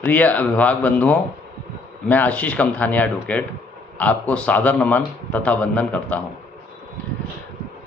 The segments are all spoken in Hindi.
प्रिय अभिभावक बंधुओं, मैं आशीष कमथानिया एडवोकेट आपको सादर नमन तथा वंदन करता हूँ।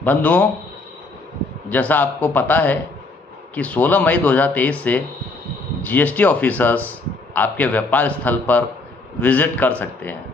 बंधुओं, जैसा आपको पता है कि 16 मई 2023 से जीएसटी ऑफिसर्स आपके व्यापार स्थल पर विज़िट कर सकते हैं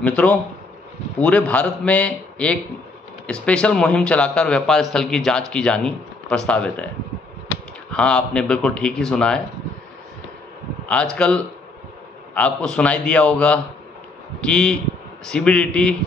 मित्रों, पूरे भारत में एक स्पेशल मुहिम चलाकर व्यापार स्थल की जाँच की जानी प्रस्तावित है हाँ आपने बिल्कुल ठीक ही सुना है। आजकल आपको सुनाई दिया होगा कि सीबीडीटी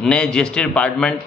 ने जीएसटी डिपार्टमेंट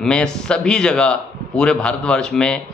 में सभी जगह पूरे भारतवर्ष में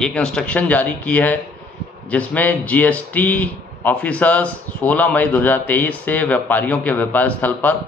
एक इंस्ट्रक्शन जारी की है, जिसमें जीएसटी ऑफिसर्स 16 मई 2023 से व्यापारियों के व्यापार स्थल पर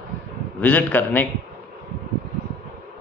विज़िट करने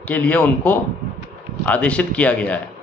के लिए उनको आदेशित किया गया है।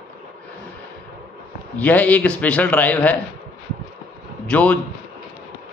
यह एक स्पेशल ड्राइव है, जो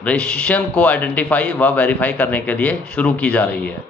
रजिस्ट्रेशन को आइडेंटिफाई व वेरीफाई करने के लिए शुरू की जा रही है।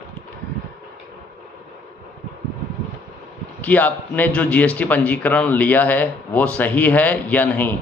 कि आपने जो जीएसटी पंजीकरण लिया है, वो सही है या नहीं?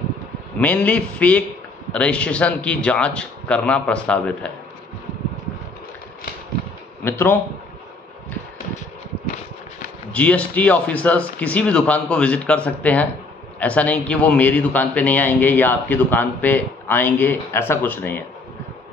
मेनली फेक रजिस्ट्रेशन की जाँच करना प्रस्तावित है। मित्रों जीएसटी ऑफिसर्स किसी भी दुकान को विज़िट कर सकते हैं। ऐसा नहीं कि वो मेरी दुकान पे नहीं आएँगे या आपकी दुकान पे आएँगे, ऐसा कुछ नहीं है।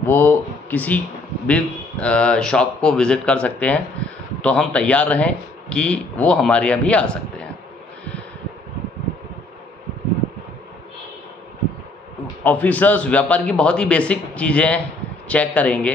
वो किसी भी शॉप को विज़िट कर सकते हैं तो हम तैयार रहें कि वो हमारे यहाँ भी आ सकते हैं। ऑफिसर्स, व्यापार की बहुत ही बेसिक चीज़ें चेक करेंगे।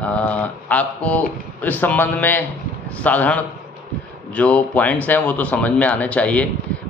आपको इस संबंध में साधारण जो पॉइंट्स हैं वो तो समझ में आने चाहिए।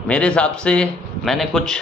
मेरे हिसाब से मैंने कुछ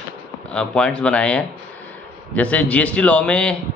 पॉइंट्स बनाए हैं। जैसे जीएसटी लॉ में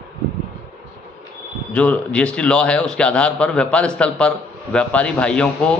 जो जीएसटी लॉ है, उसके आधार पर व्यापार स्थल पर व्यापारी भाइयों को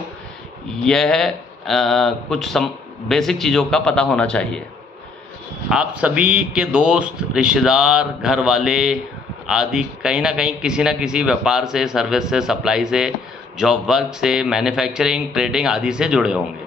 यह कुछ सम बेसिक चीज़ों का पता होना चाहिए। आप सभी के दोस्त, रिश्तेदार घर वाले आदि कहीं ना कहीं किसी ना किसी व्यापार से सर्विस से सप्लाई से जॉब वर्क से मैन्युफैक्चरिंग ट्रेडिंग आदि से जुड़े होंगे।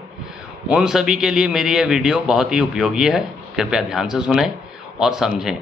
उन सभी के लिए मेरी यह वीडियो बहुत ही उपयोगी है। कृपया ध्यान से सुने और समझें।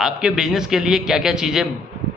आपके बिज़नेस के लिए क्या क्या चीज़ें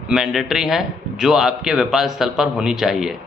मैंडेटरी हैं जो आपके व्यापार स्थल पर होनी चाहिए?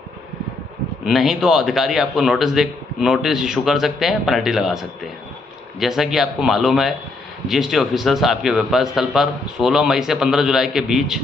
नहीं तो अधिकारी आपको नोटिस दे नोटिस इशू कर सकते हैं पेनल्टी लगा सकते हैं। जैसा कि आपको मालूम है जीएसटी ऑफिसर्स आपके व्यापार स्थल पर 16 मई से 15 जुलाई के बीच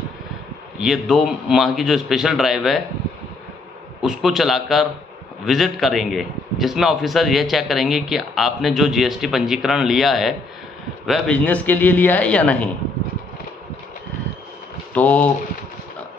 ये दो माह की जो स्पेशल ड्राइव है, उसको चलाकर विज़िट करेंगे। जिसमें ऑफिसर यह चेक करेंगे कि आपने जो जीएसटी पंजीकरण लिया है, वह बिज़नेस के लिए लिया है या नहीं? तो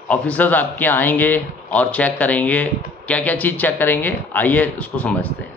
ऑफिसर्स आपके आएँगे और चेक करेंगे। क्या क्या चीज़ चेक करेंगे? आइए उसको समझते हैं।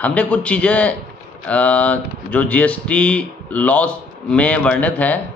हमने कुछ चीज़ें जो जीएसटी लॉस में वर्णित हैं,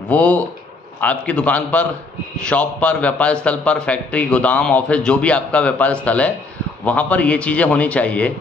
वो आपकी दुकान पर, शॉप पर, व्यापार स्थल पर, फैक्ट्री, गोदाम, ऑफ़िस, जो भी आपका व्यापार स्थल है, वहाँ पर ये चीज़ें होनी चाहिए।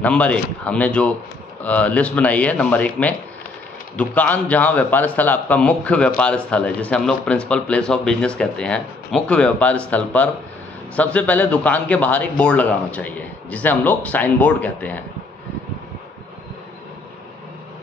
नंबर एक, हमने जो लिस्ट बनाई है नंबर एक में, दुकान जहाँ व्यापार स्थल आपका मुख्य व्यापार स्थल है, जिसे हम लोग प्रिंसिपल प्लेस ऑफ़ बिज़नेस कहते हैं, मुख्य व्यापार स्थल पर सबसे पहले दुकान के बाहर एक बोर्ड लगाना चाहिए, जिसे हम लोग साइन बोर्ड कहते हैं।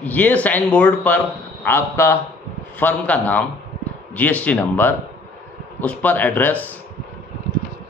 ये साइन बोर्ड पर आपका फर्म का नाम जीएसटी नंबर उस पर एड्रेस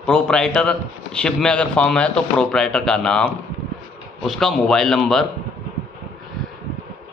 प्रोप्राइटरशिप में अगर फॉर्म है तो प्रोप्राइटर का नाम, उसका मोबाइल नंबर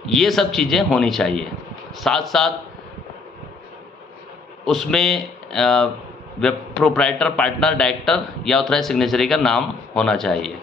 ये सब चीज़ें होनी चाहिए। साथ साथ उसमें प्रोप्राइटर पार्टनर डायरेक्टर या ऑथराइज सिग्नेचरी का नाम होना चाहिए।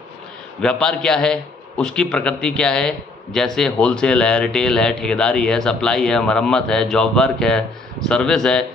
व्यापार क्या है? उसकी प्रकृति क्या है? जैसे होलसेल है रिटेल है, ठेकेदारी है सप्लाई है, मरम्मत है जॉब वर्क है सर्विस है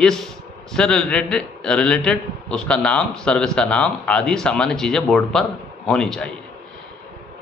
इस से रिलेटेड रिलेटेड उसका नाम सर्विस का नाम, आदि सामान्य चीज़ें बोर्ड पर होनी चाहिए।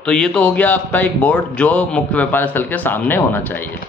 तो ये तो हो गया आपका एक बोर्ड जो मुख्य व्यापार स्थल के सामने होना चाहिए।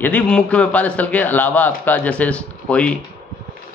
यदि मुख्य व्यापार स्थल के अलावा आपका जैसे कोई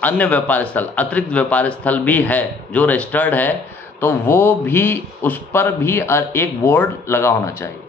अन्य व्यापार स्थल, अतिरिक्त व्यापार स्थल भी है, जो रजिस्टर्ड है तो वो भी, उस पर भी एक बोर्ड लगा होना चाहिए।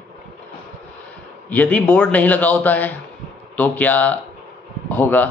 यदि बोर्ड नहीं लगा होता है तो क्या होगा?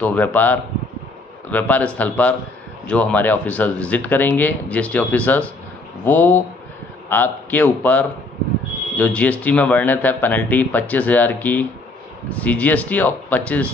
तो व्यापार व्यापार स्थल पर जो हमारे ऑफिसर्स विज़िट करेंगे जीएसटी ऑफिसर्स, वो आपके ऊपर, जो जीएसटी में वर्णित है पेनल्टी पच्चीस हज़ार की सीजीएसटी और पच्चीस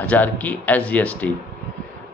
हज़ार की एसजीएसटी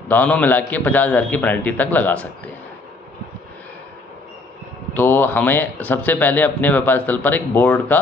दोनों मिला के पचास हज़ार की पेनल्टी तक लगा सकते हैं। तो हमें सबसे पहले अपने व्यापार स्थल पर एक बोर्ड का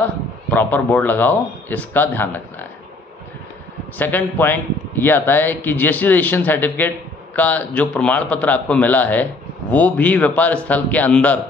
प्रॉपर बोर्ड लगाओ, इसका ध्यान रखना है। सेकंड पॉइंट ये आता है कि जीएसटी रजिस्ट्रेशन सर्टिफिकेट का जो प्रमाण पत्र आपको मिला है, वो भी व्यापार स्थल के अंदर।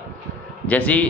जैसी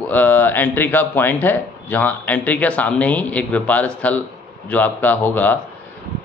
एंट्री का पॉइंट है, जहाँ एंट्री के सामने ही एक व्यापार स्थल जो आपका होगा,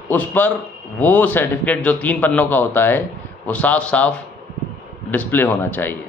उस पर वो सर्टिफिकेट जो तीन पन्नों का होता है, वो साफ़ साफ़ डिस्प्ले होना चाहिए।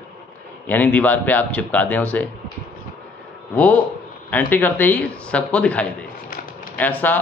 यानी दीवार पे आप चिपका दें उसे। वो एंट्री करते ही सबको दिखाई दे। ऐसा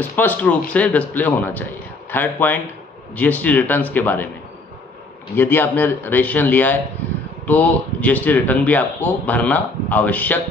स्पष्ट रूप से डिस्प्ले होना चाहिए। थर्ड पॉइंट जीएसटी रिटर्न्स के बारे में। यदि आपने रजिस्ट्रेशन लिया है तो जीएसटी रिटर्न भी आपको भरना आवश्यक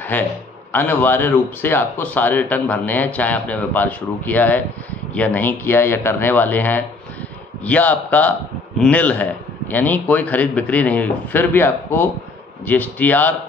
है। अनिवार्य रूप से आपको सारे रिटर्न भरने हैं, चाहे आपने व्यापार शुरू किया है या नहीं किया है या करने वाले हैं, या आपका नील है। यानी कोई खरीद बिक्री नहीं हुई। फिर भी आपको जीएसटीआर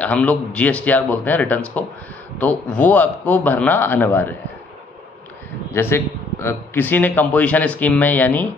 हम लोग जीएसटीआर बोलते हैं रिटर्न्स को तो वो आपको भरना अनिवार्य है। जैसे किसी ने कंपोजिशन स्कीम में यानी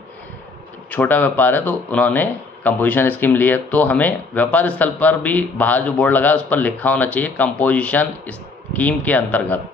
छोटा व्यापार है तो उन्होंने कंपोजिशन स्कीम ली है तो हमें व्यापार स्थल पर भी बाहर जो बोर्ड लगा है, उस पर लिखा होना चाहिए कंपोजिशन स्कीम के अंतर्गत।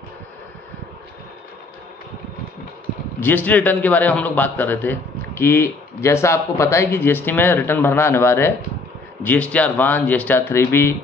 जीएसटी रिटर्न के बारे में हम लोग बात कर रहे थे। कि जैसा आपको पता है कि जीएसटी में रिटर्न भरना अनिवार्य है। G S T R one G S T R three B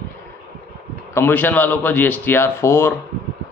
commission वालों को G S T R four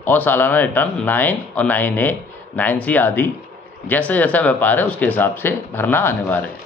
और सालाना रिटर्न नाइन और नाइन ए नाइन सी आदि। जैसे जैसा व्यापार है, उसके हिसाब से भरना अनिवार्य है।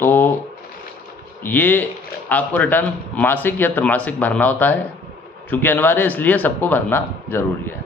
तो ये आपको रिटर्न मासिक या त्रमासिक भरना होता है, चूँकि अनिवार्य इसलिए सबको भरना ज़रूरी है।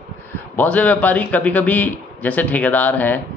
बहुत से व्यापारी कभी कभी जैसे ठेकेदार हैं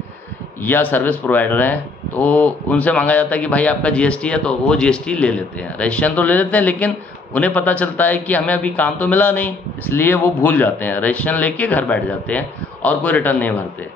या सर्विस प्रोवाइडर हैं तो उनसे मांगा जाता है कि भाई आपका जीएसटी है तो वो जीएसटी ले लेते हैं। रजिस्ट्रेशन तो ले लेते हैं, लेकिन उन्हें पता चलता है कि हमें अभी काम तो मिला नहीं, इसलिए वो भूल जाते हैं। रजिस्ट्रेशन लेके घर बैठ जाते हैं और कोई रिटर्न नहीं भरते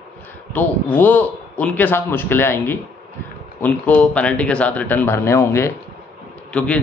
तो वो उनके साथ मुश्किलें आएँगी। उनको पेनल्टी के साथ रिटर्न भरने होंगे, क्योंकि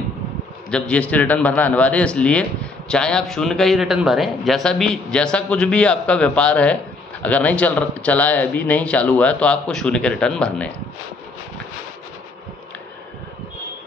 जब जीएसटी रिटर्न भरना अनिवार्य है, इसलिए चाहे आप शून्य का ही रिटर्न भरें, जैसा भी, जैसा कुछ भी आपका व्यापार है अगर नहीं चल चला है, अभी नहीं चालू हुआ है तो आपको शून्य के रिटर्न भरने हैं।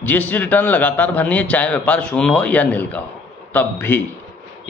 जीएसटी रिटर्न लगातार भरनी है, चाहे व्यापार शून्य हो या नील का हो, तब भी।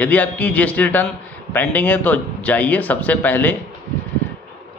यदि आपकी जीएसटी रिटर्न पेंडिंग है तो जाइए, सबसे पहले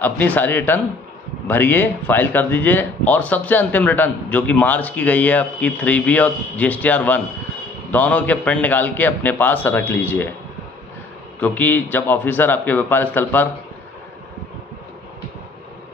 अपनी सारी रिटर्न भरिए फ़ाइल कर दीजिए, और सबसे अंतिम रिटर्न जो कि मार्च की गई है, आपकी थ्री बी और G S T R one दोनों के प्रिंट निकाल के अपने पास रख लीजिए। क्योंकि जब ऑफिसर आपके व्यापार स्थल पर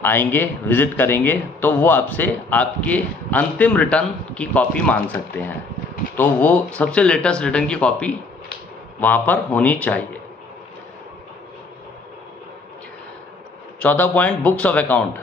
आएँगे विज़िट करेंगे तो वो आपसे आपके अंतिम रिटर्न की कॉपी मांग सकते हैं। तो वो सबसे लेटेस्ट रिटर्न की कॉपी वहाँ पर होनी चाहिए। चौथा पॉइंट बुक्स ऑफ़ अकाउंट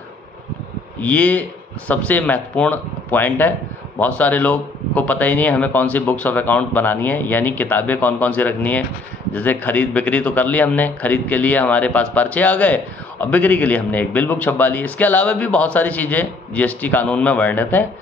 ये सबसे महत्वपूर्ण पॉइंट है। बहुत सारे लोग को पता ही नहीं है हमें कौन सी बुक्स ऑफ़ अकाउंट बनानी है, यानी किताबें कौन कौन सी रखनी है। जैसे खरीद बिक्री तो कर ली हमने, खरीद के लिए हमारे पास पर्चे आ गए और बिक्री के लिए हमने एक बिल बुक छपवा ली। इसके अलावा भी बहुत सारी चीज़ें जीएसटी कानून में वर्णित हैं।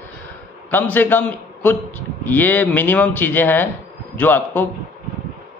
कम से कम कुछ ये मिनिमम चीज़ें हैं जो आपको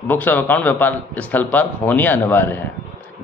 बुक्स ऑफ़ अकाउंट व्यापार स्थल पर होनी अनिवार्य है।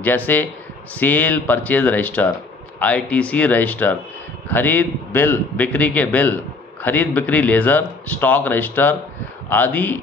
जैसे sale purchase register ITC register खरीद बिल, बिक्री के बिल, खरीद बिक्री लेज़र स्टॉक रजिस्टर आदि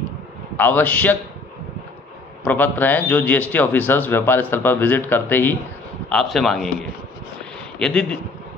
आवश्यक प्रपत्र हैं जो जीएसटी ऑफिसर्स व्यापार स्थल पर विज़िट करते ही आपसे मांगेंगे। यदि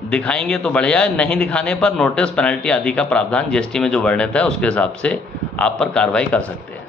दिखाएँगे तो बढ़िया, नहीं दिखाने पर नोटिस पेनल्टी आदि का प्रावधान जीएसटी में जो वर्णित है, उसके हिसाब से आप पर कार्रवाई कर सकते हैं।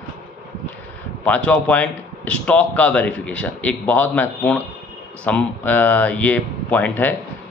पांचवा पॉइंट, स्टॉक का वेरिफिकेशन। एक बहुत महत्वपूर्ण सम ये पॉइंट है।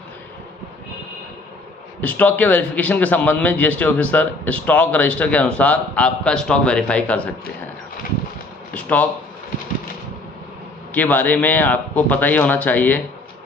स्टॉक के वेरिफिकेशन के संबंध में जीएसटी ऑफिसर स्टॉक रजिस्टर के अनुसार आपका स्टॉक वेरीफाई कर सकते हैं। स्टॉक के बारे में आपको पता ही होना चाहिए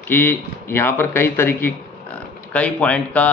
कि यहाँ पर कई तरीके, कई पॉइंट का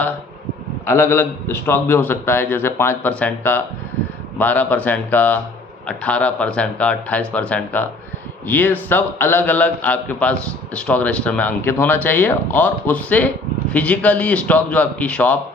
अलग अलग स्टॉक भी हो सकता है, जैसे पाँच परसेंट का, बारह परसेंट का अट्ठारह परसेंट का, अट्ठाईस परसेंट का। ये सब अलग अलग आपके पास स्टॉक रजिस्टर में अंकित होना चाहिए और उससे फिजिकली स्टॉक जो आपकी शॉप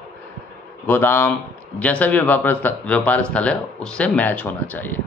गोदाम, जैसा भी व्यापार व्यापार स्थल है, उससे मैच होना चाहिए।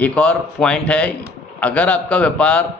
एक और पॉइंट है, अगर आपका व्यापार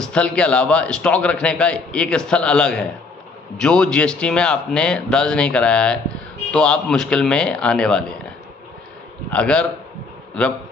स्थल के अलावा स्टॉक रखने का एक स्थल अलग है, जो जीएसटी में आपने दर्ज नहीं कराया है तो आप मुश्किल में आने वाले हैं। अगर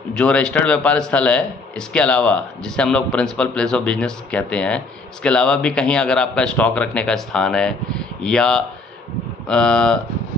जो रजिस्टर्ड व्यापार स्थल है, इसके अलावा, जिसे हम लोग प्रिंसिपल प्लेस ऑफ़ बिज़नेस कहते हैं, इसके अलावा भी कहीं अगर आपका स्टॉक रखने का स्थान है, या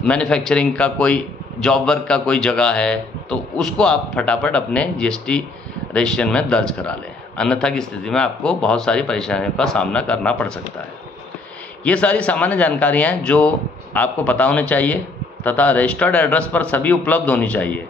मैन्युफैक्चरिंग का कोई जॉब वर्क का कोई जगह है तो उसको आप फटाफट अपने जीएसटी रजिस्ट्रेशन में दर्ज करा लें। अन्यथा की स्थिति में आपको बहुत सारी परेशानियों का सामना करना पड़ सकता है। ये सारी सामान्य जानकारियाँ जो आपको पता होनी चाहिए तथा रजिस्टर्ड एड्रेस पर सभी उपलब्ध होनी चाहिए,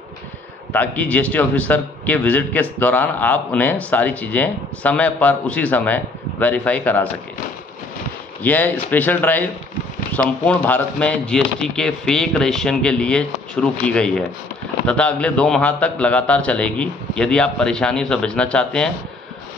ताकि जीएसटी ऑफिसर के विज़िट के दौरान आप उन्हें सारी चीज़ें समय पर उसी समय वेरीफाई करा सकें। यह स्पेशल ड्राइव संपूर्ण भारत में जीएसटी के फेक रजिस्ट्रेशन के लिए शुरू की गई है। तथा अगले दो माह तक लगातार चलेगी। यदि आप परेशानी से बचना चाहते हैं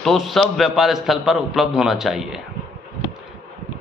तो सब व्यापार स्थल पर उपलब्ध होना चाहिए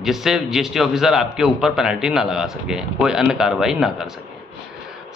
जिससे जीएसटी ऑफिसर आपके ऊपर पेनल्टी ना लगा सके कोई अन्य कार्रवाई ना कर सके।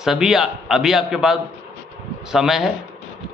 सभी आ, अभी आपके पास समय है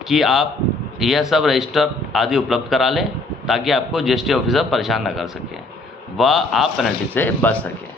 कि आप यह सब रजिस्टर आदि उपलब्ध करा लें ताकि आपको जीएसटी ऑफिसर परेशान ना कर सकें व आप पेनल्टी से बच सकें।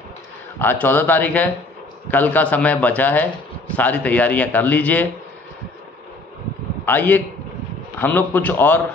आज चौदह तारीख है कल का समय बचा है सारी तैयारियाँ कर लीजिए। आइए, हम लोग कुछ और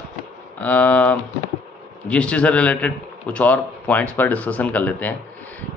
जीएसटी से रिलेटेड कुछ और पॉइंट्स पर डिस्कशन कर लेते हैं।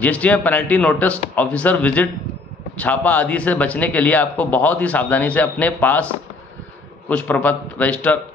जीएसटी में पेनल्टी नोटिस ऑफिसर विज़िट छापा आदि से बचने के लिए आपको बहुत ही सावधानी से अपने पास कुछ प्रपत्र रजिस्टर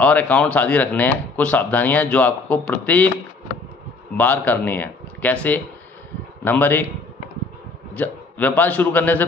और अकाउंट्स आदि रखने हैं। कुछ सावधानियाँ जो आपको प्रत्येक बार करनी है। कैसे? नंबर एक व्यापार शुरू करने से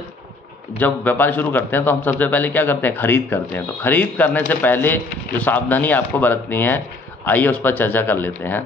जब व्यापार शुरू करते हैं तो हम सबसे पहले क्या करते हैं? खरीद करते हैं। तो खरीद करने से पहले जो सावधानी आपको बरतनी है, आइए उस पर चर्चा कर लेते हैं।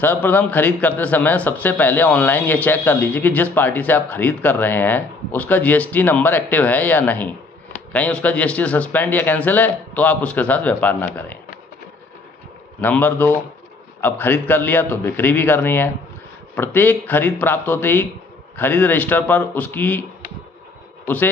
सर्वप्रथम खरीद करते समय सबसे पहले ऑनलाइन ये चेक कर लीजिए कि जिस पार्टी से आप खरीद कर रहे हैं, उसका जीएसटी नंबर एक्टिव है या नहीं। कहीं उसका जीएसटी सस्पेंड या कैंसिल है तो आप उसके साथ व्यापार ना करें। नंबर दो, अब खरीद कर लिया तो बिक्री भी करनी है। प्रत्येक खरीद प्राप्त होते ही खरीद रजिस्टर पर उसकी उसे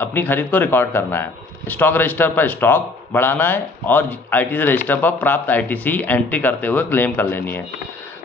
अपनी खरीद को रिकॉर्ड करना है। स्टॉक रजिस्टर पर स्टॉक बढ़ाना है और आईटीसी रजिस्टर पर प्राप्त आईटीसी एंट्री करते हुए क्लेम कर लेनी है।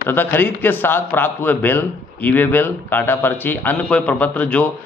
तथा खरीद के साथ प्राप्त हुए बिल ई वे बिल काटा पर्ची, अन्य कोई प्रपत्र जो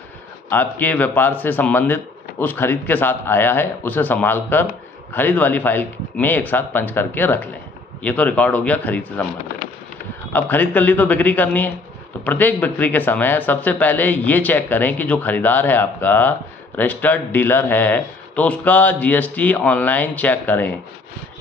आपके व्यापार से संबंधित उस खरीद के साथ आया है, उसे संभाल कर खरीद वाली फ़ाइल में एक साथ पंच करके रख लें। ये तो रिकॉर्ड हो गया खरीद से संबंधित। अब खरीद कर ली तो बिक्री करनी है। तो प्रत्येक बिक्री के समय सबसे पहले ये चेक करें कि जो खरीदार है आपका, रजिस्टर्ड डीलर है तो उसका जीएसटी ऑनलाइन चेक करें।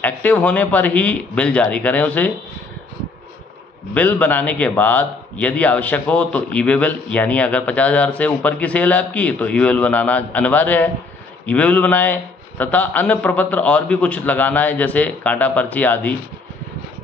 एक्टिव होने पर ही बिल जारी करें उसे। बिल बनाने के बाद यदि आवश्यक हो तो ई बिल, यानी अगर पचास हज़ार से ऊपर की सेल है आपकी तो ई बिल बनाना अनिवार्य है। ई बिल बनाए, तथा अन्य प्रपत्र और भी कुछ लगाना है, जैसे कांटा पर्ची आदि।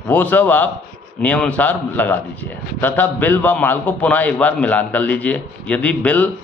वो सब आप नियमानुसार लगा दीजिए। तथा बिल व माल को पुनः एक बार मिलान कर लीजिए। यदि बिल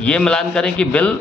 ये मिलान करें कि बिल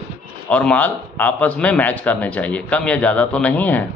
और माल आपस में मैच करने चाहिए। कम या ज़्यादा तो नहीं है।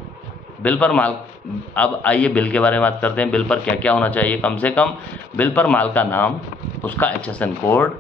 बिल पर माल, अब आइए बिल के बारे में बात करते हैं। बिल पर क्या क्या होना चाहिए? कम से कम बिल पर माल का नाम, उसका एच कोड,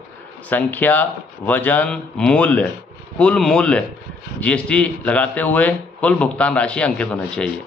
संख्या, वज़न, मूल्य, कुल मूल्य, जीएसटी लगाते हुए कुल भुगतान राशि अंकित होनी चाहिए।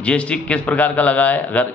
जीएसटी किस प्रकार का लगा है? अगर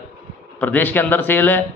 प्रदेश के अंदर सेल है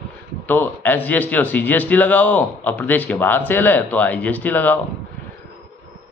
तो एस जी एस टी और सी जी एस टी लगाओ, और प्रदेश के बाहर सेल है तो आई जी एस टी लगाओ।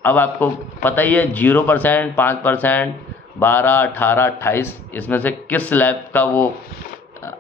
अब आपको पता ही है, ज़ीरो परसेंट, पाँच परसेंट, बारह, अठारह, अट्ठाईस, इसमें से किस स्लैब का वो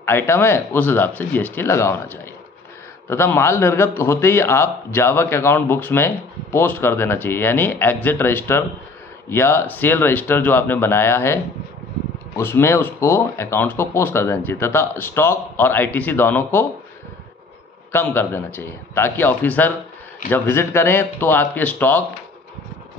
आइटम है, उस हिसाब से जीएसटी लगा होना चाहिए। तथा माल निर्गत होते ही आप जावक अकाउंट बुक्स में पोस्ट कर देना चाहिए, यानी एग्जिट रजिस्टर या सेल रजिस्टर जो आपने बनाया है उसमें उसको अकाउंट्स को पोस्ट कर देना चाहिए, तथा स्टॉक और आईटीसी दोनों को कम कर देना चाहिए, ताकि ऑफिसर जब विज़िट करें तो आपके स्टॉक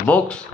बुक्स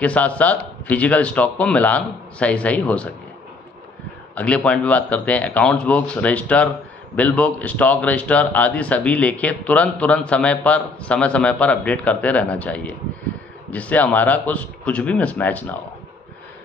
के साथ साथ फ़िज़िकल स्टॉक को मिलान सही सही हो सके। अगले पॉइंट पे बात करते हैं accounts books register bill book stock register आदि सभी लेखे तुरंत तुरंत समय पर समय समय पर अपडेट करते रहना चाहिए, जिससे हमारा कुछ कुछ भी मिसमैच ना हो।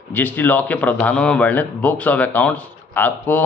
जीएसटी लॉ के प्रावधानों में वर्णित बुक्स ऑफ़ अकाउंट्स, आपको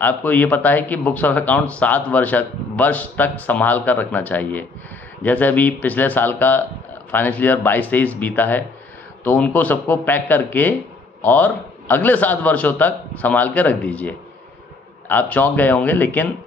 आपको ये पता है कि बुक्स ऑफ़ अकाउंट सात वर्ष वर्ष तक संभाल कर रखना चाहिए। जैसे अभी पिछले साल का फाइनेंशियल ईयर बाईस तेईस बीता है तो उनको सबको पैक करके और अगले सात वर्षों तक संभाल के रख दीजिए। आप चौंक गए होंगे, लेकिन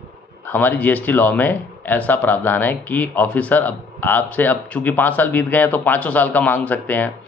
हमारी जीएसटी लॉ में ऐसा प्रावधान है कि ऑफिसर अब, आपसे अब चूँकि पाँच साल बीत गए हैं तो पाँचों साल का मांग सकते हैं।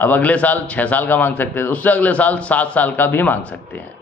अब अगले साल छः साल का मांग सकते हैं, उससे अगले साल सात साल का भी मांग सकते हैं।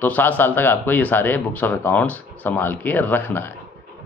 तो सात साल तक आपको ये सारे बुक्स ऑफ़ अकाउंट्स संभाल के रखना है,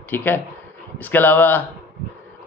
ठीक है? इसके अलावा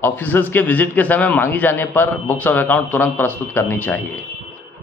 ऑफिसर्स के विज़िट के समय मांगी जाने पर बुक्स ऑफ़ अकाउंट तुरंत प्रस्तुत करनी चाहिए,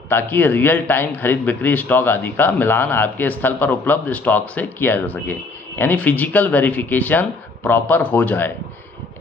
ताकि रियल टाइम खरीद, बिक्री स्टॉक आदि का मिलान आपके स्थल पर उपलब्ध स्टॉक से किया जा सके, यानी फ़िज़िकल वेरिफिकेशन प्रॉपर हो जाए।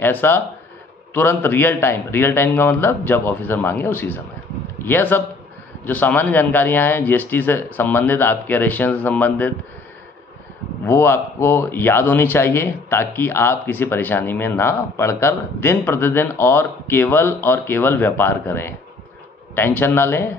ऐसा तुरंत रियल टाइम रियल टाइम का मतलब जब ऑफिसर मांगे उसी समय। यह सब जो सामान्य जानकारियाँ हैं जीएसटी से संबंधित, आपके रेशन से संबंधित, वो आपको याद होनी चाहिए ताकि आप किसी परेशानी में ना पड़कर दिन प्रतिदिन और केवल और केवल व्यापार करें। टेंशन ना लें,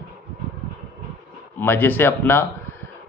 मज़े से अपना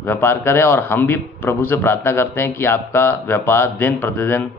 व्यापार करें और हम भी प्रभु से प्रार्थना करते हैं कि आपका व्यापार दिन प्रतिदिन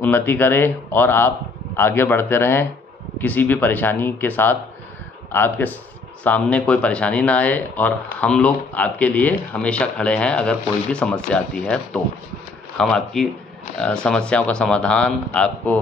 उन्नति करे और आप आगे बढ़ते रहें। किसी भी परेशानी के साथ आपके सामने कोई परेशानी ना आए और हम लोग आपके लिए हमेशा खड़े हैं अगर कोई भी समस्या आती है तो। हम आपकी समस्याओं का समाधान आपको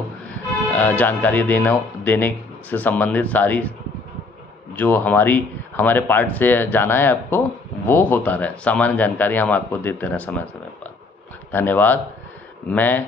जानकारी देना, देने से संबंधित सारी जो हमारी, हमारे पार्ट से जाना है आपको, वो होता रहे। सामान्य जानकारी हम आपको देते रहें समय समय पर। धन्यवाद। मैं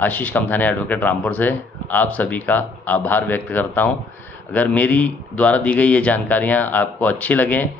आशीष कमथाने एडवोकेट रामपुर से आप सभी का आभार व्यक्त करता हूँ। अगर मेरी द्वारा दी गई ये जानकारियाँ आपको अच्छी लगें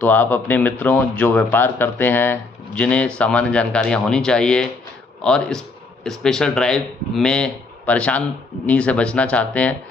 तो आप अपने मित्रों जो व्यापार करते हैं, जिन्हें सामान्य जानकारियाँ होनी चाहिए और इस स्पेशल ड्राइव में परेशानी से बचना चाहते हैं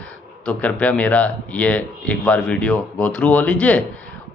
तो कृपया मेरा ये एक बार वीडियो गो थ्रू हो लीजिए।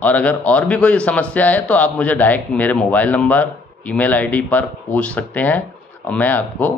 और अगर और भी कोई समस्या है तो आप मुझे डायरेक्ट मेरे मोबाइल नंबर ईमेल आईडी पर पूछ सकते हैं और मैं आपको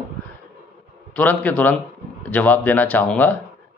तुरंत के तुरंत जवाब देना चाहूँगा।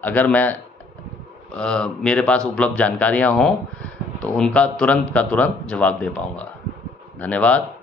अगर मैं मेरे पास उपलब्ध जानकारियाँ हों तो उनका तुरंत का तुरंत जवाब दे पाऊँगा। धन्यवाद।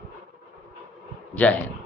जय हिंद।